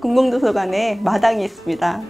공공도서관에 마당이 있습니다.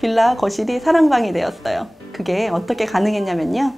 빌라 거실이 사랑방이 되었어요. 그게 어떻게 가능했냐면요.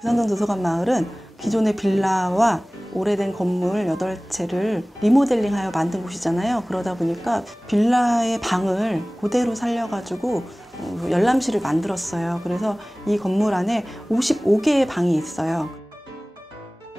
부산동 도서관 마을은 기존의 빌라와 오래된 건물 8채를 리모델링하여 만든 곳이잖아요. 그러다 보니까 빌라의 방을 그대로 살려가지고 어, 열람실을 만들었어요. 그래서 이 건물 안에 55개의 방이 있어요.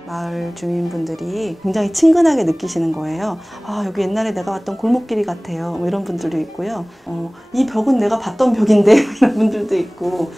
마을 주민분들이 굉장히 친근하게 느끼시는 거예요. 아, 여기 옛날에 내가 왔던 골목길이 같아요. 뭐 이런 분들도 있고요. 어, 이 벽은 내가 봤던 벽인데 이런 분들도 있고.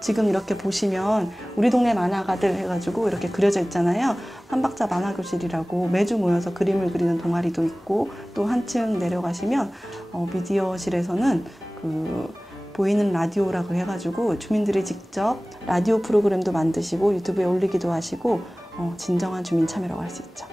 지금 이렇게 보시면 우리 동네 만화가들 해가지고 이렇게 그려져 있잖아요. 한박자 만화교실이라고 매주 모여서 그림을 그리는 동아리도 있고 또 한층 내려가시면 어, 미디어실에서는 그 보이는 라디오라고 해가지고 주민들이 직접 라디오 프로그램도 만드시고 유튜브에 올리기도 하시고 어, 진정한 주민 참여라고 할 수 있죠.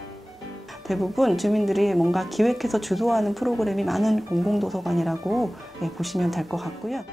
대부분 주민들이 뭔가 기획해서 주도하는 프로그램이 많은 공공도서관이라고 예, 보시면 될 것 같고요.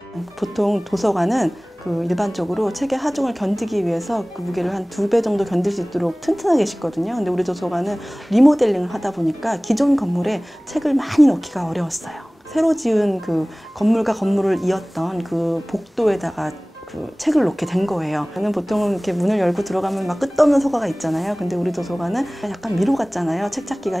보통 도서관은 그 일반적으로 책의 하중을 견디기 위해서 그 무게를 한 두 배 정도 견딜 수 있도록 튼튼하게 싣거든요. 근데 우리 도서관은 리모델링을 하다 보니까 기존 건물에 책을 많이 넣기가 어려웠어요. 새로 지은 그 건물과 건물을 이었던 그 복도에다가 그 책을 놓게 된 거예요. 저는 보통은 이렇게 문을 열고 들어가면 막 끝없는 서가가 있잖아요. 근데 우리 도서관은 약간 미로 같잖아요. 책 찾기가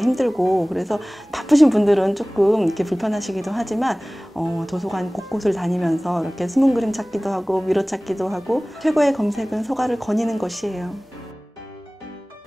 힘들고 그래서 바쁘신 분들은 조금 이렇게 불편하시기도 하지만 어, 도서관 곳곳을 다니면서 이렇게 숨은 그림 찾기도 하고 미로 찾기도 하고 최고의 검색은 서가를 거니는 것이에요.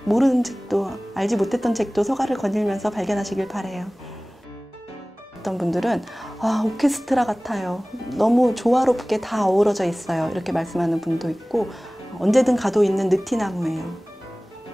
모르는 책도 알지 못했던 책도 서가를 거닐면서 발견하시길 바래요. 어떤 분들은 아 오케스트라 같아요. 너무 조화롭게 다 어우러져 있어요. 이렇게 말씀하는 분도 있고 언제든 가도 있는 느티나무예요.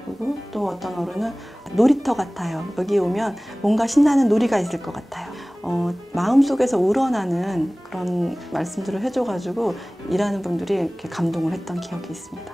그리고 또 어떤 어른은 놀이터 같아요. 여기 오면 뭔가 신나는 놀이가 있을 것 같아요. 어, 마음속에서 우러나는 그런 말씀들을 해줘가지고 일하는 분들이 이렇게 감동을 했던 기억이 있습니다.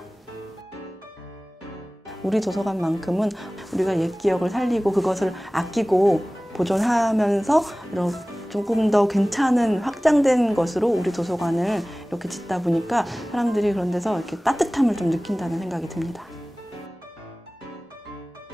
우리 도서관만큼은 우리가 옛 기억을 살리고 그것을 아끼고 보존하면서 이런 조금 더 괜찮은 확장된 것으로 우리 도서관을 이렇게 짓다 보니까 사람들이 그런 데서 이렇게 따뜻함을 좀 느낀다는 생각이 듭니다.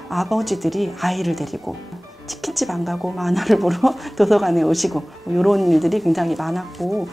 아버지들이 아이를 데리고 치킨집 안 가고 만화를 보러 도서관에 오시고 이런 일들이 굉장히 많았고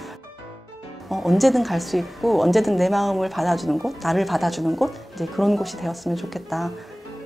어, 언제든 갈 수 있고 언제든 내 마음을 받아주는 곳, 나를 받아주는 곳 이제 그런 곳이 되었으면 좋겠다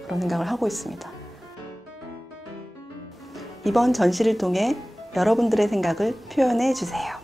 그런 생각을 하고 있습니다. 이번 전시를 통해 여러분들의 생각을 표현해 주세요.